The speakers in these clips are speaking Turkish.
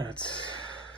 Evet.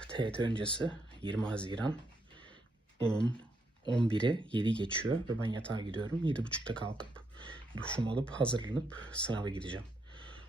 TYT öncesi 20 Haziran 10 11'e 7 geçiyor ve ben yatağa gidiyorum. 7.30'da kalkıp duşumu alıp hazırlanıp sınava gideceğim.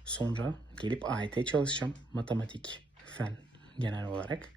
Sonra gelip AYT çalışacağım. Matematik, fen genel olarak.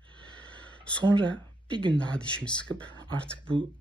Sonra bir gün daha dişimi sıkıp artık bu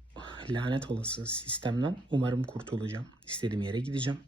lanet olası sistemden umarım kurtulacağım. İstediğim yere gideceğim.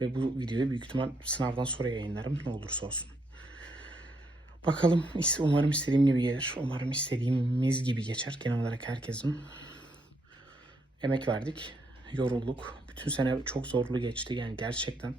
Ve bu videoyu büyük ihtimal sınavdan sonra yayınlarım ne olursa olsun. Bakalım umarım istediğim gibi gelir. Umarım istediğimiz gibi geçer. Genel olarak herkesin. Emek verdik. Yorulduk. Bütün sene çok zorlu geçti. Yani gerçekten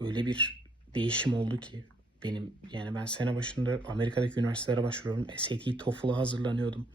öyle bir değişim oldu ki benim yani ben sene başında Amerika'daki üniversitelere başvuruyorum. SAT, TOEFL'a hazırlanıyordum.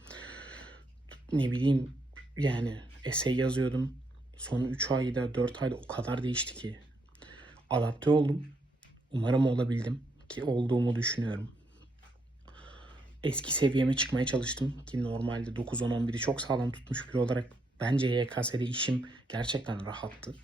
Ne bileyim yani essay yazıyordum. Son 3 ayda 4 ayda o kadar değişti ki. Adapte oldum. Umarım olabildim ki olduğumu düşünüyorum. Eski seviyeme çıkmaya çalıştım ki normalde 9-10-11'i çok sağlam tutmuş biri olarak bence YKS'de işim gerçekten rahattı.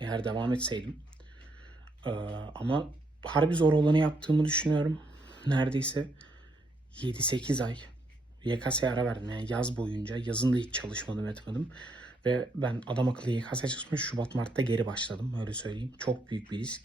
Eğer devam etseydim. Ee, ama harbi zor olanı yaptığımı düşünüyorum. Neredeyse 7-8 ay YKS'ye ara verdim. Yani yaz boyunca. Yazın da hiç çalışmadım etmedim. Ve ben adam akıllı YKS çalışmış Şubat Mart'ta geri başladım. Öyle söyleyeyim. Çok büyük bir risk.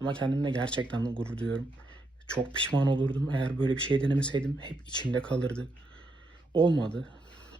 Ama kendimle gerçekten gurur duyuyorum. Çok pişman olurdum eğer böyle bir şey denemeseydim. Hep içimde kalırdı. Olmadı.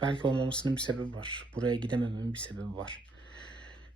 Belki olmamasının bir sebebi var. Buraya gidemememin bir sebebi var.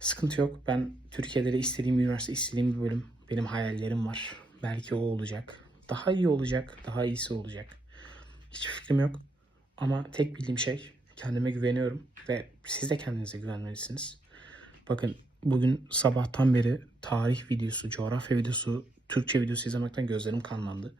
Sıkıntı yok. Ben Türkiye'de de istediğim bir üniversite, istediğim bir bölüm. Benim hayallerim var. Belki o olacak. Daha iyi olacak. Daha iyisi olacak. Hiç fikrim yok. Ama tek bildiğim şey kendime güveniyorum ve siz de kendinize güvenmelisiniz. Bakın bugün sabahtan beri tarih videosu, coğrafya videosu, Türkçe videosu izlemekten gözlerim kanlandı.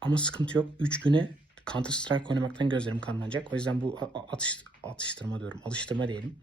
Ama sıkıntı yok. 3 güne Counter Strike oynamaktan gözlerim kanlanacak. O yüzden bu atış, atıştırma diyorum. Alıştırma diyelim.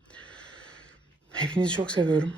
Hepinizi çok seviyorum.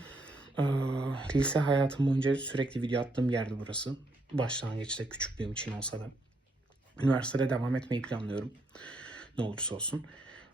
Ee, lise hayatım boyunca sürekli video attığım yerdi burası. Başlangıçta küçüklüğüm için olsa da. Üniversitede devam etmeyi planlıyorum. Ne olursa olsun.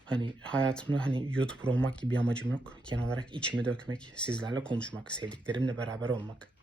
Hani hayatımda hani YouTuber olmak gibi bir amacım yok. Genel olarak içimi dökmek, sizlerle konuşmak, sevdiklerimle beraber olmak.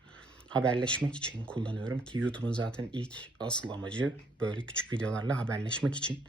Haberleşmek için kullanıyorum ki YouTube'un zaten ilk asıl amacı böyle küçük videolarla haberleşmek için.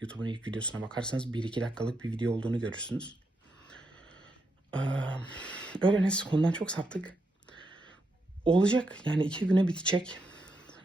YouTube'un ilk videosuna bakarsanız 1-2 dakikalık bir video olduğunu görürsünüz. Ee, öyle neyse konudan çok saptık. Olacak. Yani iki güne bitecek.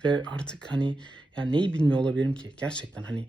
Ve artık hani yani neyi bilmiyor olabilirim ki? Gerçekten hani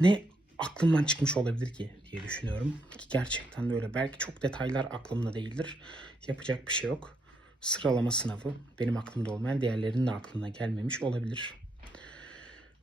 ne aklımdan çıkmış olabilir ki diye düşünüyorum. Ki gerçekten de öyle. Belki çok detaylar aklımda değildir. Yapacak bir şey yok sıralama sınavı. Benim aklımda olmayan diğerlerinin de aklına gelmemiş olabilir.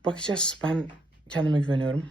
Bakacağız. Ben kendime güveniyorum.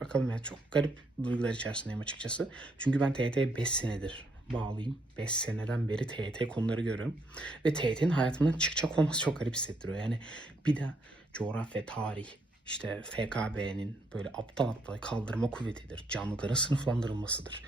Bakalım ya. Çok garip duygular içerisindeyim açıkçası. Çünkü ben TYT'ye 5 senedir bağlıyım. 5 seneden beri TYT konuları görüyorum. Ve TYT'nin hayatımdan çıkacak olması çok garip hissettiriyor. Yani bir de coğrafya, tarih, işte FKB'nin böyle aptal aptal kaldırma kuvvetidir. Canlıların sınıflandırılmasıdır.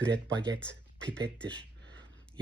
Büret, baget, pipettir.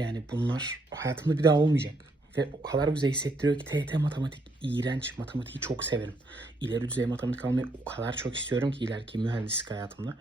Yani bunlar hayatımda bir daha olmayacak. Ve o kadar güzel hissettiriyor ki TYT matematik iğrenç. Matematiği çok severim. İleri düzey matematik almayı o kadar çok istiyorum ki ileriki mühendislik hayatımda.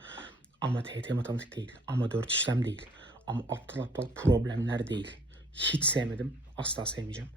Ama TYT matematik değil. Ama dört işlem değil. Ama aptal aptal problemler değil. Hiç sevmedim. Asla sevmeyeceğim.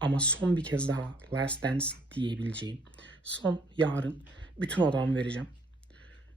Ama son bir kez daha Last Dance diyebileceğim son yarın bütün odamı vereceğim.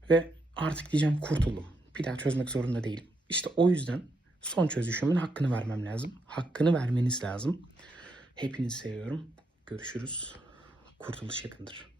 Ve artık diyeceğim kurtuldum. Bir daha çözmek zorunda değilim. İşte o yüzden son çözüşümün hakkını vermem lazım. Hakkını vermeniz lazım. Hepinizi seviyorum. Görüşürüz. Kurtuluş yakındır.